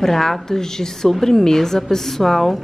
Pratos de sobremesa, pessoal.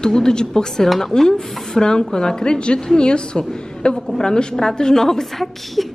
Tudo de porcelana. Um franco, eu não acredito nisso. Eu vou comprar meus pratos novos aqui.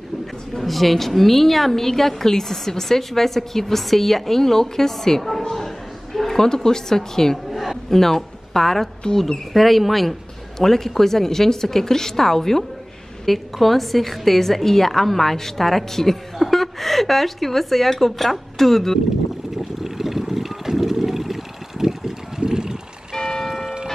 Gente, minha amiga Clice, se você estivesse aqui, você ia enlouquecer. Quanto custa isso aqui? Não, para tudo. Peraí, mãe. Olha que coisa linda. Gente, isso aqui é cristal, viu? E com certeza ia amar estar aqui. Eu acho que você ia comprar tudo.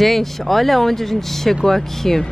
Gente, olha onde a gente chegou aqui.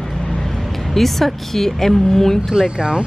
Isso aqui é muito legal.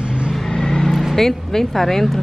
Vem, vem para dentro.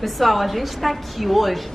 Pessoal, a gente está aqui hoje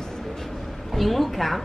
em um lugar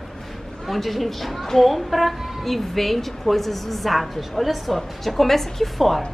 onde a gente compra e vende coisas usadas. Olha só, já começa aqui fora.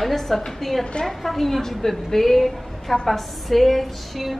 Olha só, aqui tem até carrinho de bebê, capacete,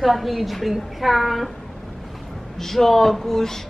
carrinho de brincar, jogos.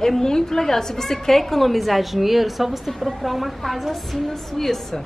É muito legal. Se você quer economizar dinheiro, só você procurar uma casa assim na Suíça.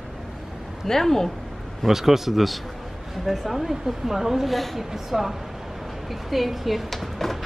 Né, amor? Was kostet das? Versão nem pouco mais. Vamos olhar aqui, pessoal. O que, que tem aqui?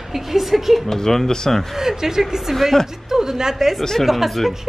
O que, que é isso aqui? Soll denn das sein? Gente, aqui se vende de tudo, né? Até esse negócio aqui.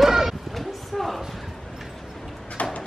Olha só.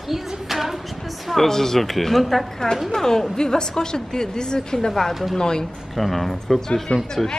15 francos, pessoal. Das ist okay. Não tá caro, não. Wie, was kostet die- diese Kinderwagen? Neun. Keine Ahnung, 40, 50.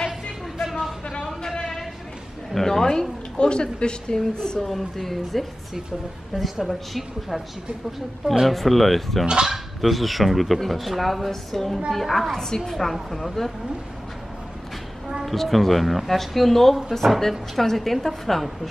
Ja, genau. Neun kostet bestimmt so um die 60, oder? Das ist aber Chico, ja. Chico kostet teuer. Ja, vielleicht, ja. Das ist schon ein guter Ich Preis. glaube so um die 80 Franken, oder? Das kann sein, ja. Acho que o novo, pessoal, deve custar uns 80 francos.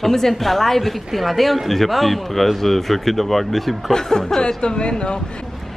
Vamos entrar lá e ver o que, que tem lá dentro? Ich habe die? Preise für Kinderwagen nicht im Kopf, Eu também não.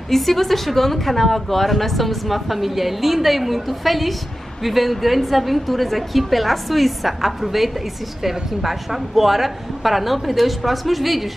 E se você chegou no canal agora, nós somos uma família linda e muito feliz, vivendo grandes aventuras aqui pela Suíça. Aproveita e se inscreve aqui embaixo agora para não perder os próximos vídeos.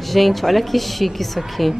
Gente, olha que chique isso aqui.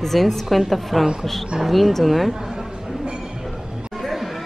250 francos. Lindo, né?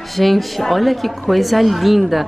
Gente, olha que coisa linda.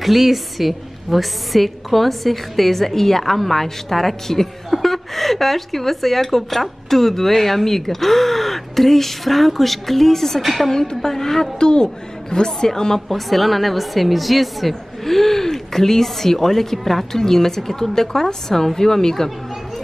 Clice, você com certeza ia amar estar aqui. Eu acho que você ia comprar tudo, hein, amiga? Três francos, Clice, isso aqui tá muito barato. Você ama porcelana, né? Você me disse? Clice, olha que prato lindo. Mas isso aqui é tudo decoração, viu, amiga?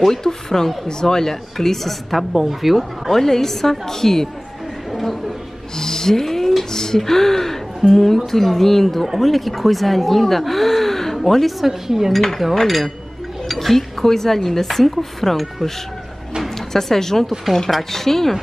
Oito francos, olha. Clice, isso tá bom, viu? Olha isso aqui. Gente, muito lindo. Olha que coisa linda. Olha isso aqui, amiga, olha. Que coisa linda. Cinco francos. Se é junto com o pratinho?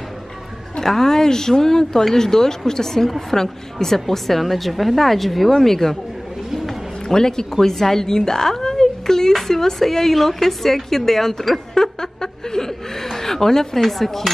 Ah, é junto. Olha, os dois custam cinco francos. Isso é porcelana de verdade, viu, amiga? Olha que coisa linda. Ai, Clice, você ia enlouquecer aqui dentro. Olha pra isso aqui.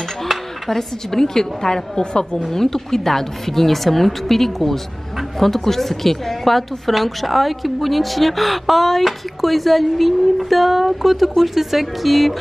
Parece de brinquedo. Tara, por favor, muito cuidado, filhinha. Isso é muito perigoso. Quanto custa isso aqui? Quatro francos. Ai, que bonitinha. Ai, que coisa linda. Quanto custa isso aqui?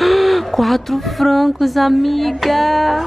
Quatro francos, amiga.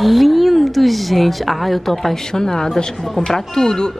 Lindo, gente. Ai, eu tô apaixonada. Acho que vou comprar tudo.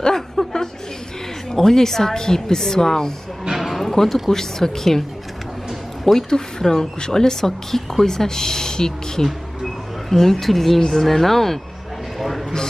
Olha isso aqui, pessoal. Quanto custa isso aqui? Oito francos. Olha só que coisa chique. Muito lindo, né não?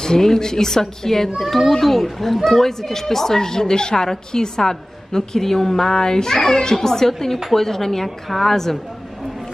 Gente, isso aqui é tudo coisa que as pessoas de- deixaram aqui, sabe? Não queriam mais. Tipo, se eu tenho coisas na minha casa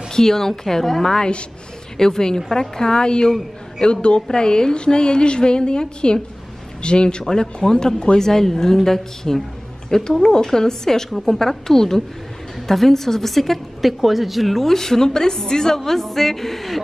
que eu não quero mais, eu venho pra cá e eu, eu dou pra eles, né? E eles vendem aqui. Gente, olha quanta coisa linda aqui. Eu tô louca, eu não sei, acho que eu vou comprar tudo. Tá vendo? Se você quer ter coisa de luxo, não precisa você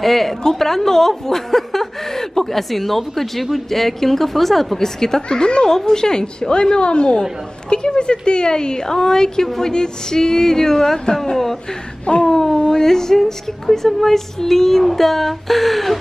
é, comprar novo. porque, assim, novo que eu digo é que nunca foi usado, porque isso aqui tá tudo novo, gente. Oi, meu amor. O que, que você tem aí? Ai, que bonitinho. Ah, tá, amor. Olha, gente, que coisa mais linda.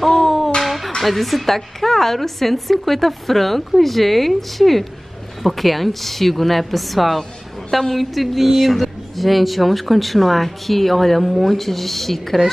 Oh, mas isso tá caro, 150 francos, gente. Porque é antigo, né, pessoal? Tá muito lindo. Gente, vamos continuar aqui. Olha, um monte de xícaras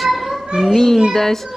lindas.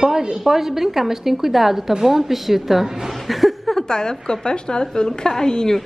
Pode, pode brincar, mas tem cuidado, tá bom, Pichita? tá, ela ficou apaixonada pelo carrinho.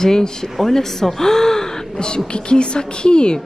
Gente, olha só. O que, que é isso aqui?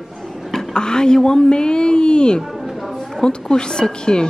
Ai, eu amei! Quanto custa isso aqui?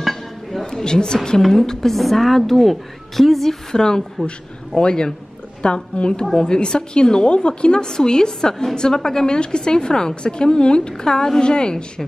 Gente, isso aqui é muito pesado. 15 francos. Olha, tá muito bom, viu? Isso aqui novo, aqui na Suíça, você vai pagar menos que 100 francos. Isso aqui é muito caro, gente.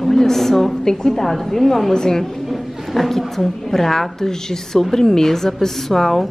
Olha só, tem cuidado, viu, meu amorzinho? Aqui são pratos de sobremesa, pessoal.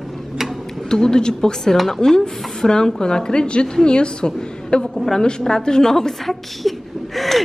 Tudo de porcelana. Um franco, eu não acredito nisso. Eu vou comprar meus pratos novos aqui.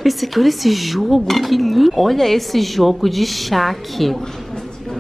Esse aqui, olha esse jogo, que lindo. Olha esse jogo de chaque.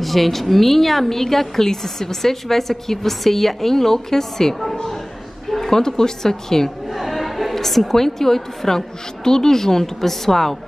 Gente, minha amiga Clice, se você estivesse aqui, você ia enlouquecer. Quanto custa isso aqui? 58 francos, tudo junto, pessoal.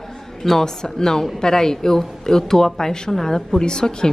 Nossa, não, peraí, eu, eu tô apaixonada por isso aqui.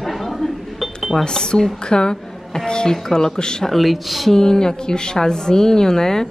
O açúcar, aqui coloca o leitinho, aqui o chazinho, né?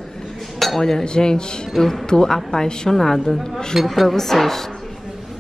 Olha, gente, eu tô apaixonada, juro pra vocês.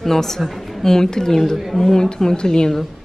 Nossa, muito lindo, muito, muito lindo.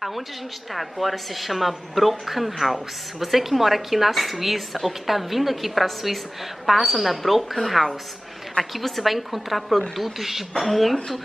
Aonde a gente está agora se chama Broken House. Você que mora aqui na Suíça ou que está vindo aqui para a Suíça, passa na Broken House. Aqui você vai encontrar produtos de muito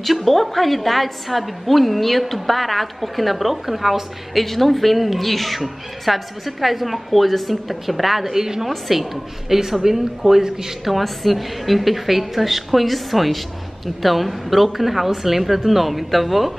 de boa qualidade, sabe? Bonito, barato, porque na Broken House eles não vendem lixo, sabe? Se você traz uma coisa assim que tá quebrada, eles não aceitam. Eles só vendem coisas que estão assim em perfeitas condições. Então, Broken House lembra do nome, tá bom?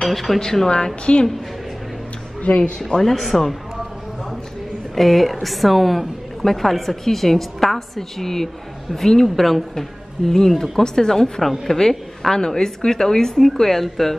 Vamos continuar aqui. Gente, olha só. É, são, como é que fala isso aqui, gente? Taça de vinho branco. Lindo, com certeza um franco, quer ver? Ah não, esse custa 1,50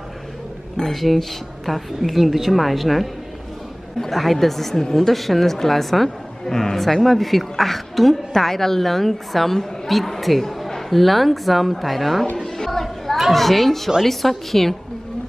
Mas gente, tá lindo demais, né? Ai, das ist ein wunderschönes Glas, hein? Hm. Zeig mal, wie viel... Achtung, Tyra, langsam, bitte. Langsam, Tyra. Gente, olha isso aqui.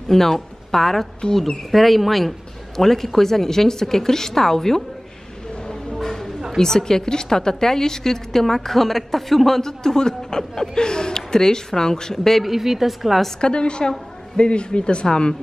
Não, para tudo. Peraí, mãe. Olha que coisa linda. Gente, isso aqui é cristal, viu? Isso aqui é cristal. Tá até ali escrito que tem uma câmera que tá filmando tudo. Três francos. Baby, e Vitas Class. Cadê o Michel? Baby, Vitas Ham.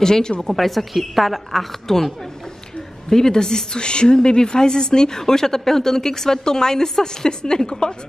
Gente, eu vou comprar isso aqui. Tara Artun. Baby, das schön, Baby, faz isso nem. O Michel tá perguntando o que, que você vai tomar aí nesse, nesse negócio.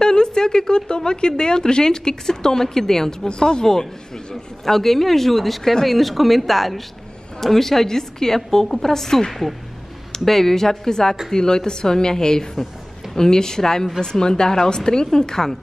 Eu não sei o que, que eu tomo aqui dentro. Gente, o que, que se toma aqui dentro? Por favor. Alguém me ajuda, escreve aí nos comentários. O Michel disse que é pouco para suco. Baby, ich habe gesagt, die Leute sollen mir helfen und mir schreiben, was man daraus trinken kann.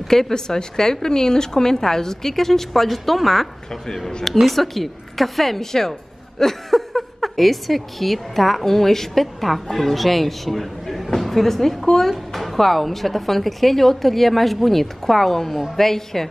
Ok, pessoal? Escreve para mim aí nos comentários o que, que a gente pode tomar Café, nisso aqui. Café, Michel? Esse aqui tá um espetáculo, gente. Nicht cool. Qual? O Michel tá falando que aquele outro ali é mais bonito. Qual, amor? Welche?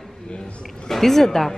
Diese da.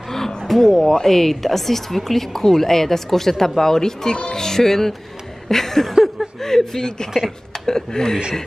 Boah, ey, das ist wirklich cool. Ey, das kostet aber auch richtig schön viel Geld.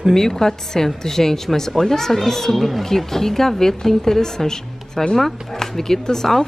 1400, gente, mas olha só que, sub, que, que gaveta interessante. Sag mal, wie geht das auf?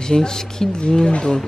Gente, que lindo.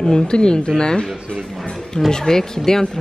Muito lindo, né? Vamos ver aqui dentro.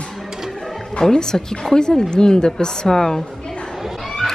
Olha só que coisa linda, pessoal.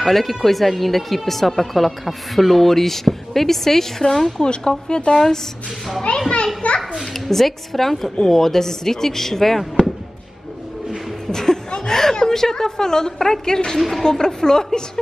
Olha que coisa linda aqui, pessoal, para colocar flores. Baby, seis francos. Qual wir das? Sechs Franken. Oh, das ist richtig schwer. o já tá falando pra que a gente nunca compra flores.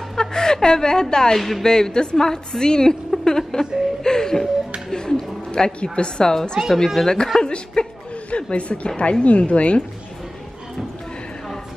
é verdade, baby. Das smartzinho. Aqui, pessoal. Vocês estão me vendo agora no espelho. Mas isso aqui tá lindo, hein?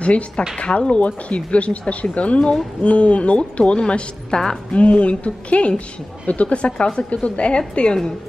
Gente, tá calor aqui, viu? A gente tá chegando no, no, no, outono, mas tá muito quente. Eu tô com essa calça aqui, eu tô derretendo.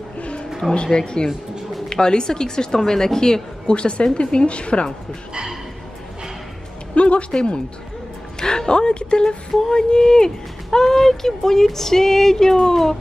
Vamos ver aqui. Olha, isso aqui que vocês estão vendo aqui custa 120 francos. Não gostei muito. Olha que telefone! Ai, que bonitinho!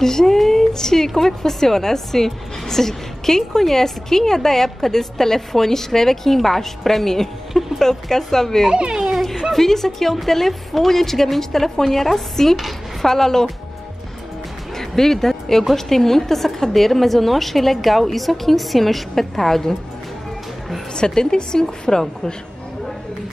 Gente, como é que funciona assim? Quem conhece, quem é da época desse telefone, escreve aqui embaixo pra mim, pra eu ficar sabendo. Filha, isso aqui é um telefone. Antigamente o telefone era assim. Fala, alô. Baby, eu gostei muito dessa cadeira, mas eu não achei legal isso aqui em cima espetado. 75 francos.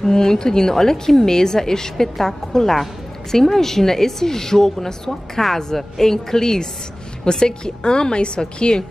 Muito lindo. Olha que mesa espetacular. Você imagina esse jogo na sua casa em Clis? Você que ama isso aqui,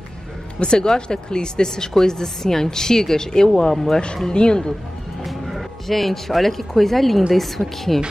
você gosta, Clis, dessas coisas assim antigas? Eu amo, eu acho lindo. Gente, olha que coisa linda isso aqui.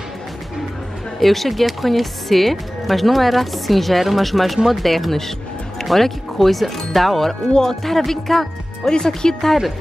Eu cheguei a conhecer, mas não era assim, já eram umas mais modernas. Olha que coisa da hora. Uou, Tara, vem cá. Olha isso aqui, Tara.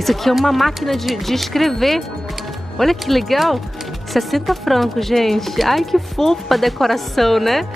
Isso aqui é uma máquina de, de escrever. Olha que legal. 60 francos, gente. Ai, que fofo pra decoração, né?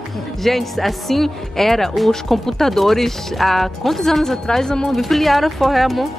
Gente, assim era os computadores há quantos anos atrás, amor? Vi filiara forré, amor.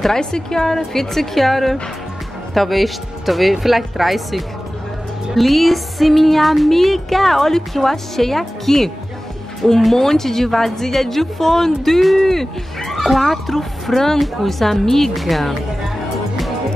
Traz Chiara, fit Chiara. Talvez, talvez, vielleicht 30. Lice, minha amiga, olha o que eu achei aqui um monte de vasilha de fondue. Quatro francos, amiga.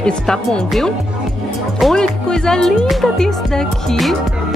Esse tá bom, viu? Olha que coisa linda desse daqui.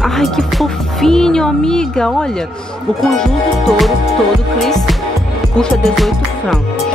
Ai, que fofinho, amiga. Olha, o conjunto todo, todo, Cris, custa 18 francos.